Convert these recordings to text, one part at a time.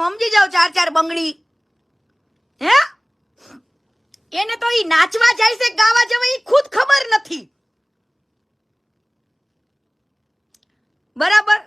સમજી જાવ ચાર ચાર બંગડી. હે? એને તો ઈ નાચવા જાય છે, ગાવા જવા, ઈ ખુદ ખબર નથી. બરાબર?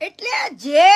એટલે જે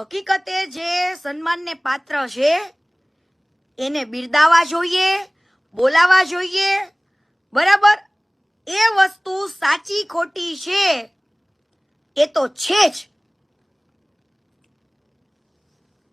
હકીકતે જે સન્માનને પાત્ર છે, એને બિરદાવવા જોઈએ બોલાવા જોઈએ. બરાબર? એ વસ્તુ સાચી ખોટી છે, એ તો છે જ.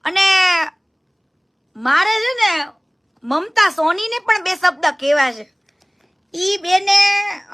અને મારે છે ને મમતા સોનીને પણ બે શબ્દ કહેવા છે. ઈ બેને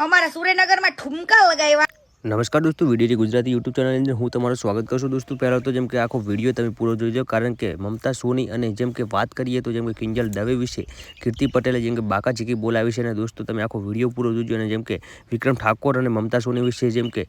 અમારા સુરેનગરમાં ઠુમકા લગાવ્યા. નમસ્કાર દોસ્તો વીડિયો ગુજરાતી યુટ્યુબ ચેનલની અંદર હું તમારું સ્વાગત કરું છું. દોસ્તો, પહેલાં તો જેમ કે આખો વીડિયો તમે પૂરો જોઈજો કારણ કે મમતા સોની અને જેમ કે વાત કરીએ તો જેમ કે કિંજલ દવે વિશે, કીર્તિ પટેલે જેમ કે બાકા ચીકી બોલાવી છે અને દોસ્તો તમે આખો વીડિયો પૂરો જોજો અને જેમ કે વિક્રમ ઠાકોર અને મમતા સોની વિશે જેમ કે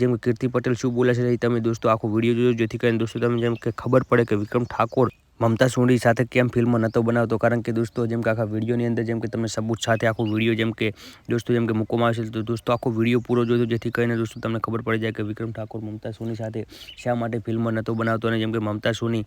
જેમ કે કીર્તિ પટેલ શું બોલે છે તમે દોસ્તો આખો વીડિયો જોજો, જેથી કરીને દોસ્તો તમે જેમ કે ખબર પડે કે વિક્રમ ઠાકોર મમતા સોની સાથે કેમ ફિલ્મ નહોતો બનાવતો? કારણ કે દોસ્તો, જેમ કે આખા વિડીયોની અંદર જેમ કે તમને સબૂત સાથે આખો વીડિયો જેમ કે દોસ્તો, જેમ કે મૂકવામાં આવશે તો દોસ્તો, આખો વીડિયો પૂરો જોજો, જેથી કરીને દોસ્તો તમને ખબર પડી જાય કે વિક્રમ ઠાકોર, મમતા સોની સાથે શા માટે ફિલ્મ નહોતો બનાવતો? અને જેમ કે મમતા સોની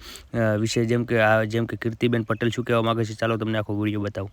વિશે જેમ કે આ, જેમ કે કીર્તિબેન પટેલ શું કહેવા માંગે છે? ચાલો તમને આખો વીડિયો બતાવું.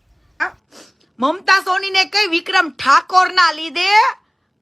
મમતા સોનીને કઈ વિક્રમ ઠાકોરના લીધે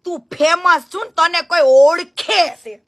તું ફેમસ છું તને કોઈ ઓળખે છે?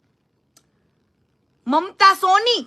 મમતા સોની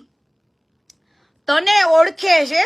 તને ઓળખે છે?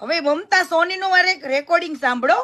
હવે મમતા સોનીનું મારે રેકોર્ડિંગ સાંભળો.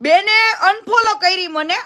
બેને અનફોલો કરી મને.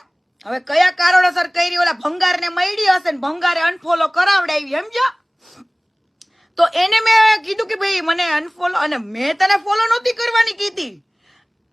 હવે કયા કારણોસર કરી? ઓલા ભંગારને મળી હશે ને ભંગારે અનફોલો કરાવડાવી સમજો તો એને મેં કીધું કે ભાઈ, મને અનફોલો અને મેં તને ફોલો નહોતી કરવાની કીધી.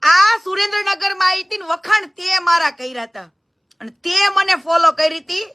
આ સુરેન્દ્રનગરમાં આવી હતી ને વખાણ તે મારા કર્યા હતા. અને તે મને ફોલો કરી હતી.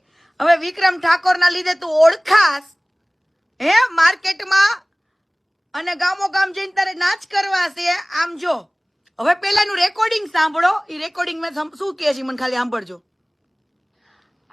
હવે વિક્રમ ઠાકોરના લીધે તું ઓળખાસ હે માર્કેટમાં અને ગામો ગામ જઈને તારે નાચ કરવા છે. આમ જો. હવે પેલાનું રેકોર્ડિંગ સાંભળો. એ રેકોર્ડિંગ મેં શું કહે છે મને ખાલી સાંભળજો.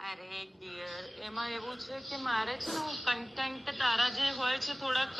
અરે ડિયર એમાં એવું છે કે મારે છે ને કન્ટેન્ટ તારા જે હોય છે થોડાક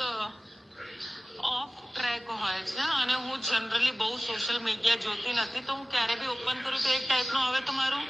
ઓફ ટ્રેક હોય છે. અને હું જનરલી બહુ સોશિયલ મીડિયા જોતી નથી, તો હું ક્યારે બી ઓપન કરું તો એક ટાઈપનું હવે તમારું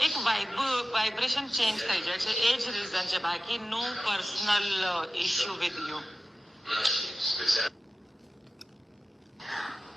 એક વાઇબ વાઇબ્રેશન ચેન્જ થઈ જાય છે. એ જ રીઝન છે. બાકી no personal issue with you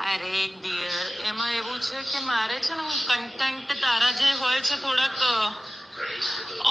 અરે ડિયર એમાં એવું છે કે મારે છે ને કન્ટેન્ટ તારા જે હોય છે, થોડાક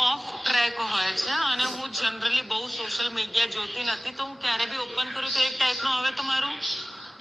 ઓફ ટ્રેક હોય છે અને હું જનરલી બહુ સોશિયલ મીડિયા જોતી નથી, તો હું ક્યારે બી ઓપન કરું તો એક ટાઈપનું હવે તમારું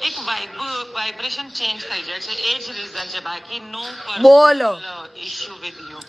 એક વાઇબ વાઇબ્રેશન ચેન્જ થઈ જાય છે. એ જ રીઝન છે. બાકી નો બોલો. ઇશ્યુ વિથ યુ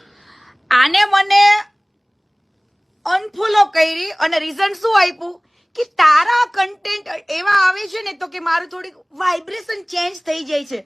આને મને અનફોલો કરી અને રીઝન શું આપ્યું? કે તારા કન્ટેન્ટ એવા આવે છે ને તો કે મારું થોડીક વાઇબ્રેશન ચેન્જ થઈ જાય છે.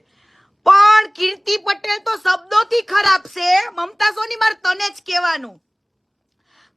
પણ કીર્તિ પટેલ તો શબ્દોથી ખરાબ છે. મમતા સોની મારે તને જ કહેવાનું.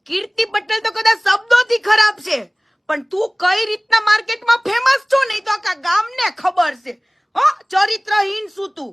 કીર્તિ પટેલ તો કદાચ શબ્દોથી ખરાબ છે. પણ તું કઈ રીતના માર્કેટમાં ફેમસ છો નહીં તો આખા ગામને ખબર છે. હો ચરિત્રહીન શું તું?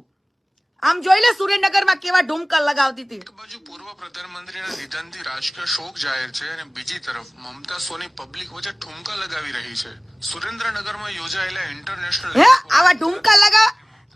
આમ જોઈ લે સુરેન્દ્રનગરમાં કેવા ઢુમકા લગાવતી હતી. એક બાજુ પૂર્વ પ્રધાનમંત્રીના નિધનથી રાજકીય શોક જાહેર છે અને બીજી તરફ મમતા સોની પબ્લિક વચ્ચે ઠુમકા લગાવી રહી છે. સુરેન્દ્રનગરમાં યોજાયેલા ઇન્ટરનેશનલ હે આવા ઢુમકા લગા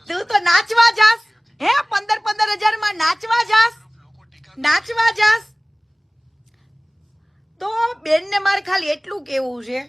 તું તો નાચવા જાસ. હે પંદર પંદર હજારમાં નાચવા જાસ. નાચવા જાસ. બેનને મારે ખાલી એટલું કેવું છે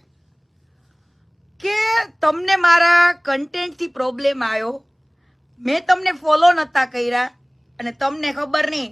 કે તમને મારા કન્ટેન્ટથી પ્રોબ્લેમ આવ્યો. મેં તમને ફોલો નહોતા કર્યા અને તમને ખબર નહીં.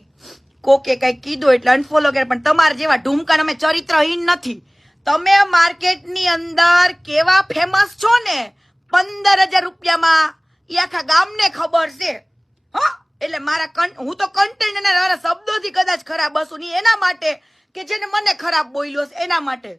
કોકે કંઈક કીધું એટલે અનફોલો કર્યા, પણ તમારા જેવા ઢુમકા અમે ચરિત્રહીન નથી. તમે માર્કેટની અંદર કેવા ફેમસ છો ને? પંદર હજાર રૂપિયામાં. એ આખા ગામને ખબર છે. હા? એટલે મારા હું તો કન્ટેન્ટ અને મારા શબ્દોથી કદાચ ખરાબ હશું નહીં. એના માટે કે જેને મને ખરાબ બોલ્યો છે એના માટે.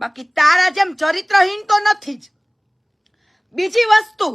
બાકી તારા જેમ ચરિત્રહીન તો નથી જ. બીજી વસ્તુ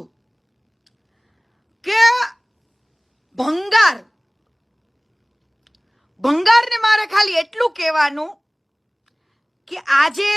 કે ભંગાર. ભંગારને મારે ખાલી એટલું કહેવાનું કે આજે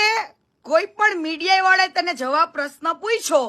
કોઈ પણ મીડિયા વાળાએ તને જવાબ પ્રશ્ન પૂછ્યો,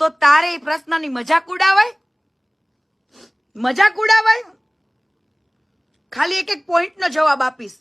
તો તારે એ પ્રશ્નની મજાક ઉડાવાય? મજાક ઉડાવાય? ખાલી એક એક પોઈન્ટનો જવાબ આપીશ.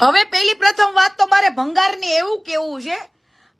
હવે પેલી પ્રથમ વાત તો મારે ભંગારને એવું કેવું છે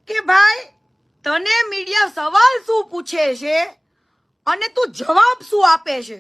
કે ભાઈ તને મીડિયા સવાલ શું પૂછે છે અને તું જવાબ શું આપે છે?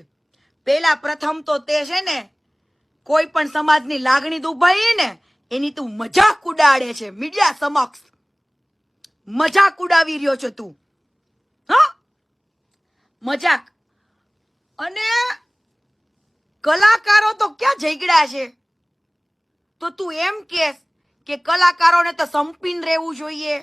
પેલા પ્રથમ તો તે છે ને કોઈ પણ સમાજની લાગણી દુભાઈ ને એની તું મજાક ઉડાડે છે. મીડિયા સમક્ષ મજાક ઉડાવી રહ્યો છે તું. મજાક. અને કલાકારો તો ક્યાં ઝઘડા છે? તો તું એમ કેસ કે કલાકારોને તો સંપીને રહેવું જોઈએ.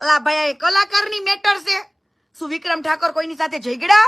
અલા ભાઈ, આ કલાકારની મેટર છે? શું વિક્રમ ઠાકોર કોઈની સાથે ઝઘડા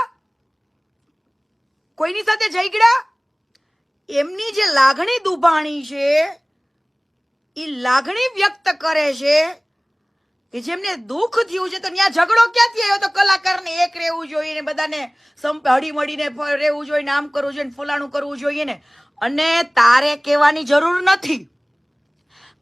કોઈની સાથે ઝઘડા એમની જે લાગણી દુભાણી છે એ લાગણી વ્યક્ત કરે છે કે જેમને દુઃખ થયું છે તો ત્યાં ઝઘડો ક્યાંથી આવ્યો? તો કલાકારને એક રહેવું જોઈએ ને બધાને હળી મળીને રહેવું જોઈએ ને આમ કરવું જોઈએ ને ફલાણું કરવું જોઈએ ને. અને તારે કહેવાની જરૂર નથી.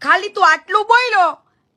ખાલી તું આટલું બોલ્યો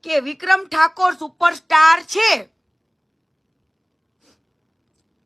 કે વિક્રમ ઠાકોર સુપરસ્ટાર છે.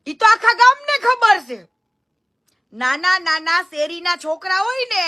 એ તો આખા ગામને ખબર છે. નાના નાના શેરીના છોકરા હોય ને,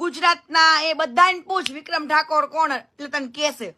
ગુજરાતના એ બધાને પૂછ વિક્રમ ઠાકોર કોણ? એટલે તને કહેશે.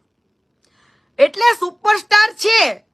એટલે સુપરસ્ટાર છે.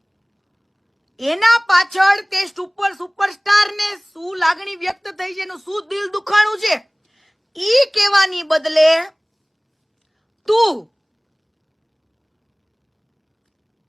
એના પાછળ તે સુપર સુપરસ્ટાર ને શું લાગણી વ્યક્ત થઈ છે એનું શું દિલ દુખાણું છે? ઈ કહેવાની બદલે તું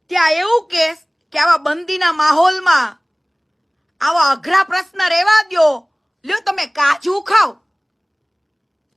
ત્યાં એવું કેસ કે આવા બંદીના માહોલમાં આવા અઘરા પ્રશ્ન રહેવા દ્યો. લ્યો તમે કાજુ ખાવ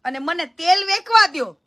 અને મને તેલ વેકવા દ્યો.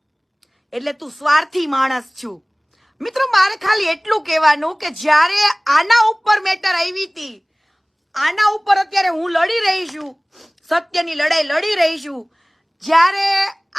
એટલે તું સ્વાર્થી માણસ છું. મિત્રો, મારે ખાલી એટલું કહેવાનું કે જ્યારે આના ઉપર મેટર આવી હતી, આના ઉપર અત્યારે હું લડી રહી છું, સત્યની લડાઈ લડી રહી છું, જ્યારે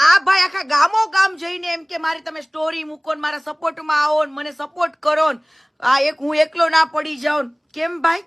આ ભાઈ આખા ગામો ગામ જઈને એમ કે મારી તમે સ્ટોરી મૂકો ને મારા સપોર્ટમાં આવો ને મને સપોર્ટ કરો ને, આ એક હું એકલો ના પડી જાઉં કેમ ભાઈ?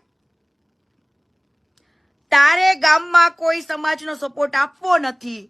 તારે ગામમાં કોઈ સમાજનો સપોર્ટ આપવો નથી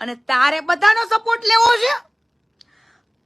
અને તારે બધાનો સપોર્ટ લેવો છે?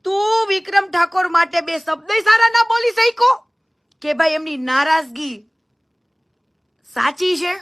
તું વિક્રમ ઠાકોર માટે બે શબ્દ સારા ના બોલી શક્યો? કે ભાઈ એમની નારાજગી સાચી છે?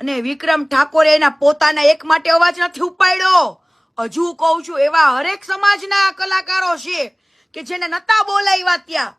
અને વિક્રમ ઠાકોરે એના પોતાના એક માટે અવાજ નથી ઉપાડ્યો. હજુ કહું છું, એવા હરેક સમાજના કલાકારો છે કે જેને નતા બોલાવ્યા ત્યાં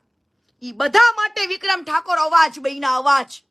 એ બધા માટે વિક્રમ ઠાકોર અવાજ બહીના અવાજ.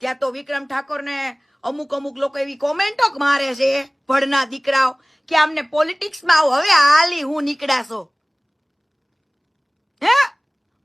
ત્યાં તો વિક્રમ ઠાકોરને અમુક અમુક લોકો એવી કોમેન્ટો મારે છે, ભણના દીકરાઓ કે આમને પોલિટિક્સમાં આવો, હવે હાલી હું નીકળાશો હે?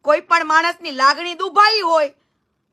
કોઈ પણ માણસની લાગણી દુભાઈ હોય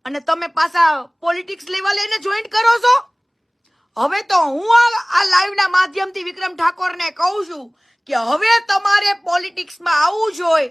અને તમે પાછા પોલિટિક્સ લેવલે એને જોઈન્ટ કરો છો? હવે તો હું આ લાઈવના માધ્યમથી વિક્રમ ઠાકોરને કહું છું કે હવે તમારે પોલિટિક્સમાં આવવું જોઈએ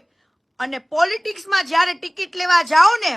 અને પોલિટિક્સમાં જ્યારે ટિકિટ લેવા જાઓ ને,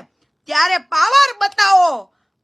ત્યારે પાવર બતાવો.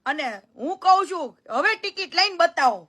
અને હું કહું છું, હવે ટિકિટ લઈને બતાવો.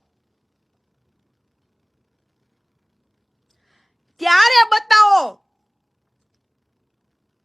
ત્યારે બતાવો.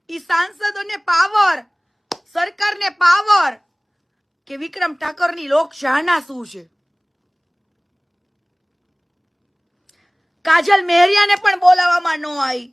ઈ સાંસદોને પાવર, સરકારને પાવર કે વિક્રમ ઠાકોરની લોકશાહના શું છે? કાજલ મહેરિયાને પણ બોલાવવામાં ન આવી.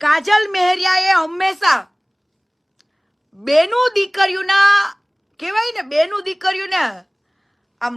કાજલ મહેરિયાએ હંમેશા બેનું દીકરીઓના, કહેવાય ને બેનું દીકરીઓને આમ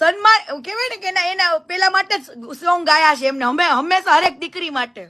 સન્માન કેવાય ને કે એના પેલા માટે સોંગ ગાયા છે એમને. હમે હંમેશા હરેક દીકરી માટે.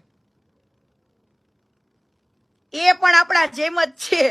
એ પણ આપણા જેમ જ છે.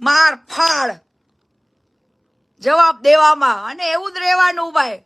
માર ફાળ જવાબ દેવામાં. અને એવું જ રહેવાનું ભાઈ.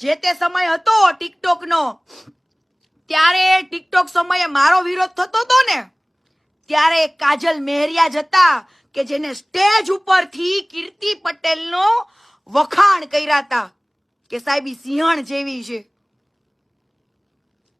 જે તે સમય હતો ટિકટોક નો ત્યારે ટિકટોક સમયે મારો વિરોધ થતો હતો ને, ત્યારે કાજલ મેહરિયા જ હતા કે જેને સ્ટેજ ઉપરથી કીર્તિ પટેલનો વખાણ કર્યા હતા કે સાહેબી સિંહણ જેવી છે.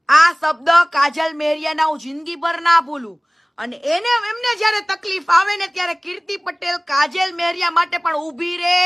આ શબ્દ કાજલ મેરિયાના હું જિંદગીભર ના ભૂલું. અને એને એમને જ્યારે તકલીફ આવે ને ત્યારે કીર્તિ પટેલ કાજલ મેરિયા માટે પણ ઊભી રે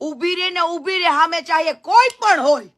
ઊભી રે ને ઊભી રે. સામે ચાહે કોઈ પણ હોય.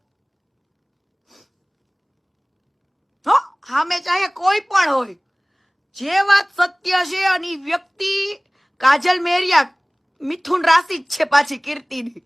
સામે ચાહે કોઈ પણ હોય. જે વાત સત્ય છે અને વ્યક્તિ કાજલ મેરિયા મિથુન રાશિ જ છે પાછી કીર્તિની.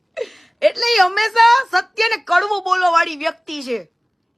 એટલે એ હંમેશા સત્યને કડવું બોલવા વાળી વ્યક્તિ છે.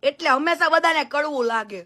એટલે હંમેશા બધાને કડવું લાગે.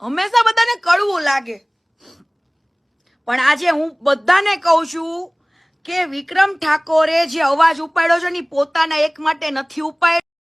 હંમેશા બધાને કડવું લાગે. પણ આજે હું બધાને કહું છું કે વિક્રમ ઠાકોરે જે અવાજ ઉપાડ્યો છે ને પોતાના એક માટે નથી ઉપાડ્યો.